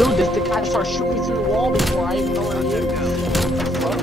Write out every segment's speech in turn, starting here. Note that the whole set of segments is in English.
Dude, this the guy starts shooting through the wall before I even know where he is. What the fuck?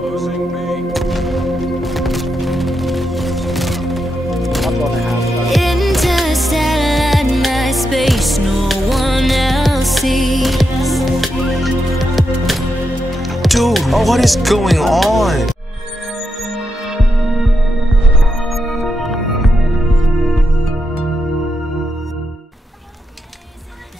Losing B.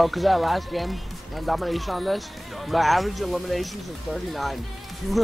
Bro, cause that last game, my domination on this, my average eliminations is 39.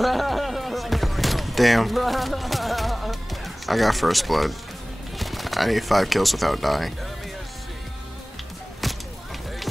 Damn. I got first blood. I need five kills without dying. Enemy has C. A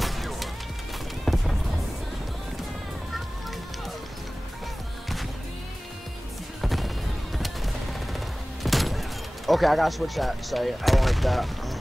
secure. okay, I gotta switch that site. I don't like that.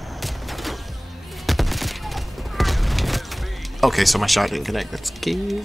Okay, so my shot didn't connect. That's key.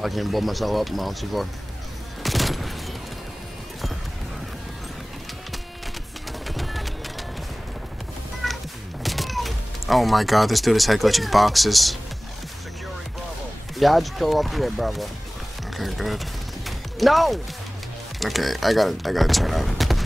I can blow myself up. I'm C4. Oh my god, this dude is head glitching boxes. Yeah, I just killed up here, Bravo. Okay, good. No! Okay, I gotta, I gotta turn up.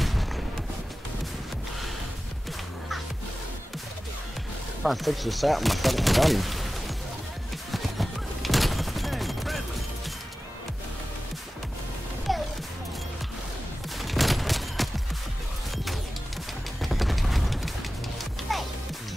Trying to fix this set on my fucking gun.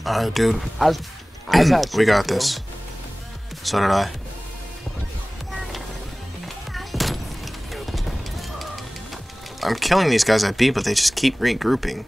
Alright, dude, I was, I was we got this. So did I. I'm killing these guys at B, but they just keep regrouping.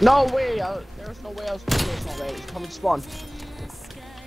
No way! Uh, there's no way I was doing this already. It's coming spawn.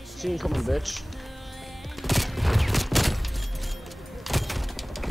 See you coming, bitch.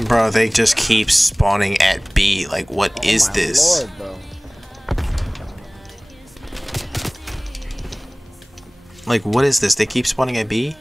Bro, they just keep spawning at B. Like, what is oh my this? Lord. Like, what is this? They keep spawning at B?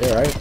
Yeah, right?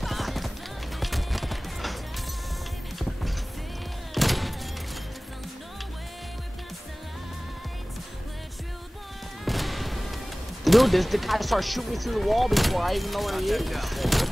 Dude, this the guy starts shooting me through the wall before I even know where he is. What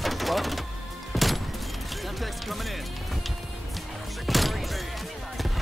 the fuck? Coming in.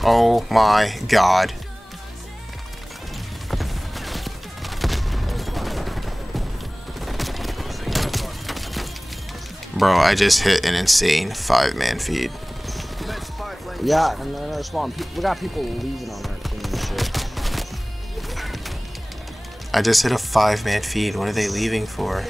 Oh my god. Bro, I just hit an insane five man feed. Med spy plane. Yeah, and then another spawn. We got people leaving on our I just hit a five man feed. What are they leaving for?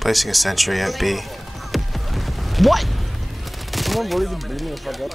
Placing a sentry at B. What? Someone really even beat me the fuck up.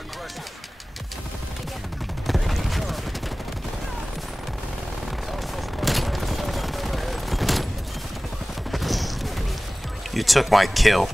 You took my kill.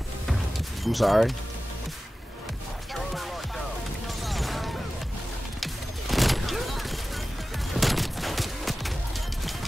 I'm sorry.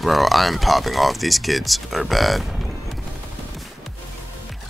Bro, I'm popping off. These kids are bad.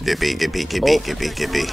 Get B, get B, get B, Oh. get B.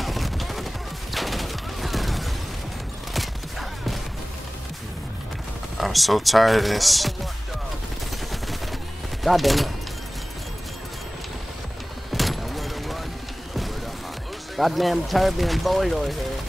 I'm so tired of this. God damn it. Goddamn tired of being bullied over here.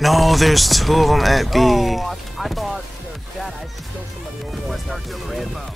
No, there's two of them at B. Oh, I, I thought they were dead. I killed somebody over there. West Fucking artillery inbound.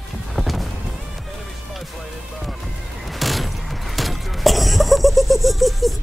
Enemy spy plane inbound.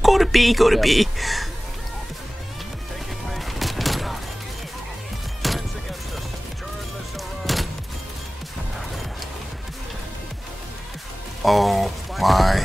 go to B, go to Yeah. B. Taking me. Fence against us. Turret missile run. Oh my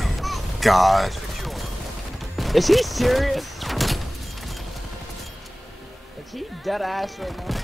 god. Is he serious? Like he dead ass right now?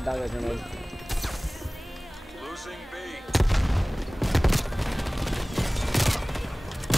I'm gonna die like grenade. Losing B.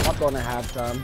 I'm going to halftime.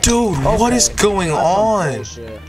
Dude, what is going that's on?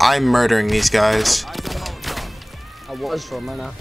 I'm murdering these guys. I was for a minute.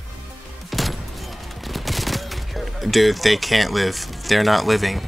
Dude, they can't live. They're not living.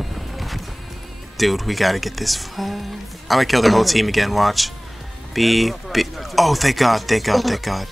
Dude, we gotta get this flag. I'm gonna kill their whole team again, watch. B, B. Oh, thank God, thank God, thank God.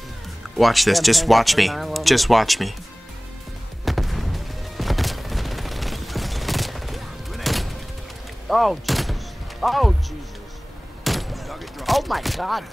Watch this, just watch me. Just watch me. Oh Jesus. Oh Jesus. Oh my God.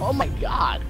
Oh my God.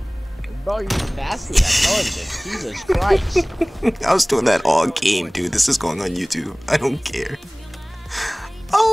Bro, you're nasty this. Jesus Christ. I was doing that all game, dude. This is going on YouTube. I don't care.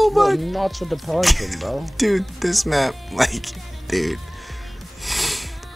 Oh You're my, nuts with the poison, bro. dude, this map, like, dude.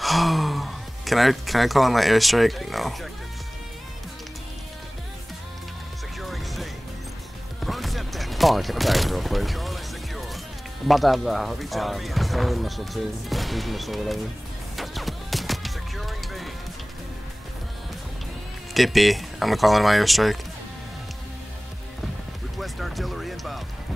Can I can I call in my airstrike? No. Objectives. Securing C. Run Semtex. Hold on, check that real quick. I'm about to have the uh, third missile too. Cruise missile, whatever. Securing B. Get B. I'm gonna call in my airstrike. Request artillery inbound.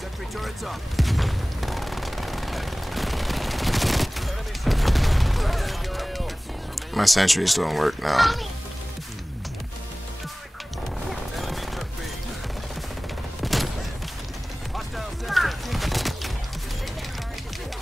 Sentry turrets. My sentries don't work now.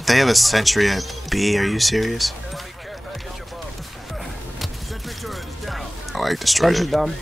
They have a sentry at B. Are you serious? Enemy care package above. Sentry turret is down. Oh, I destroyed Don't it. dumb?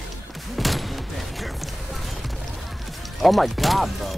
Oh my god, bro.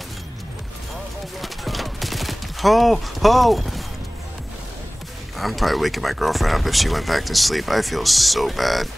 Oh, oh! I'm probably waking my girlfriend up if she went back to sleep. I feel so bad.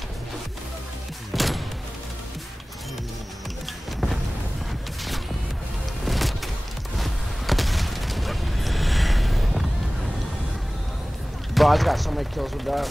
I just got so many kills with that.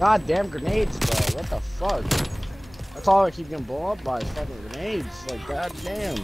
God damn grenades, bro. What the fuck? That's all I keep getting blown up by is fucking grenades. Like, god damn.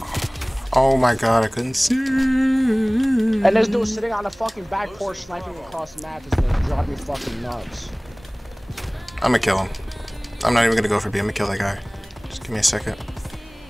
Oh my god, I couldn't see. And this dude sitting on the fucking back porch sniping across the map is gonna drive me fucking nuts. I'm gonna kill him. I'm not even gonna go for B. I'm gonna kill that guy. Just give me a second.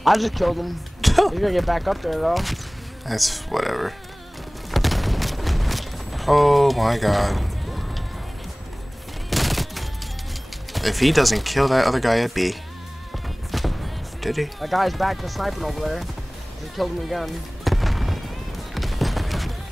I just killed him. He's gonna get back up there though. That's whatever. Oh my god. If he doesn't kill that other guy at B. Did he? That guy's back to sniping over there. Just killed him again.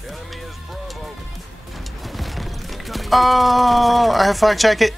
Enemy is Bravo. Oh, I have flak jacket.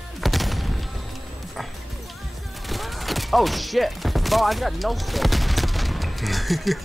Oh shit. Bro, I've got no scope.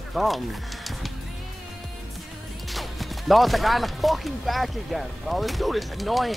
Dumb. No, it's the guy in the fucking back again. Bro, this dude is annoying.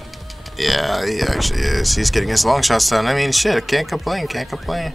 Yeah, he actually is. He's getting his long shots done. I mean, shit, I can't complain, can't complain.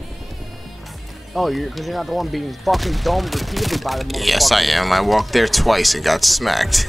Oh, you're because you're not the one being fucking domed repeatedly by the motherfucker. Yes, I am. I walked there twice and got smacked.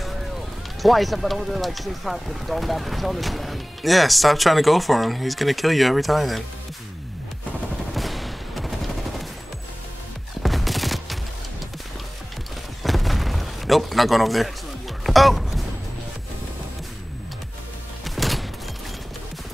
Twice, I've been over there like six times with domed this man. Yeah, stop trying to go for him. He's gonna kill you every time then. Nope, not going over there. Oh!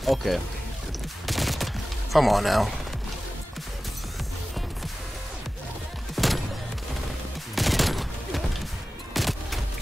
Okay. Come on now.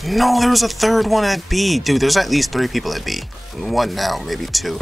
No, there was a third one at B. Dude, there's at least three people at B. One now, maybe two.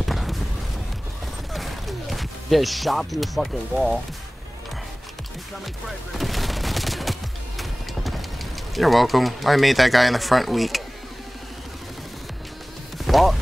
Get shot through the fucking wall. Incoming frag grenade. You're welcome. I made that guy in the front weak.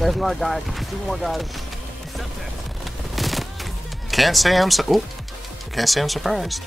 There's another guy. Two more guys. Can't say I'm Ooh. Can't say I'm surprised.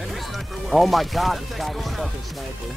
Enemy sniper work. Oh my god, this guy is fucking sniper.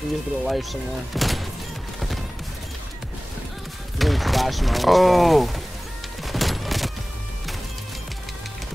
He needs a bit of life somewhere. He's gonna flash him out. Oh.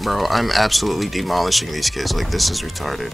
Bro, I'm absolutely demolishing these kids. Like, this is retarded.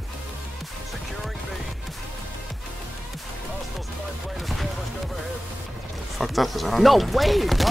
Because I don't No know. way, bro!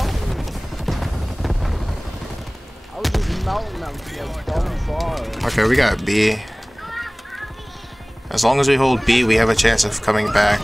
I was just melting them like going far. Okay, we got B. As long as we hold B, we have a chance of coming back.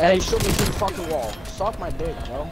And he shoot me through the fucking wall. Suck my dick, bro.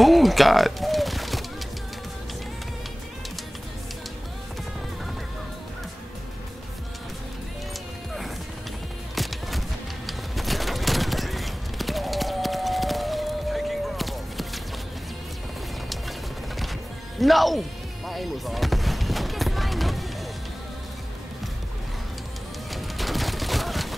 Oh God.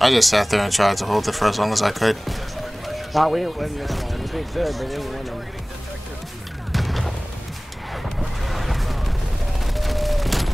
I just sat there and tried to hold it for as long as I could. Nah, we didn't win this one. We did good, but we didn't win them.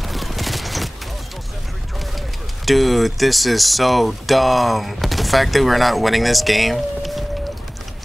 Hostile sentry turret active. Dude, this is so dumb. The fact that we're not winning this game,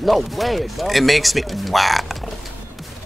No way, bro. it makes me wow.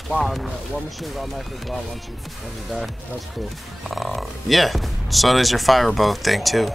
wow, uh, one machine gun automatically blow once you, once you die. That's cool. Yeah. So does your firebow thing too.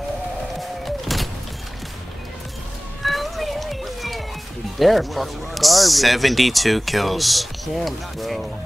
They're fucking garbage. 72 kills. Camps, bro.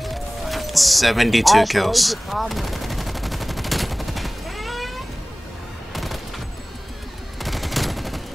72 Ash, kills. your problem?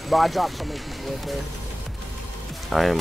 Bro, I dropped so many people right there. I am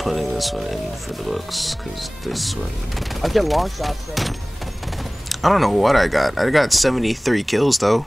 putting this one in for the books because this one. I get long shots though. I don't know what I got. I got 73 kills though.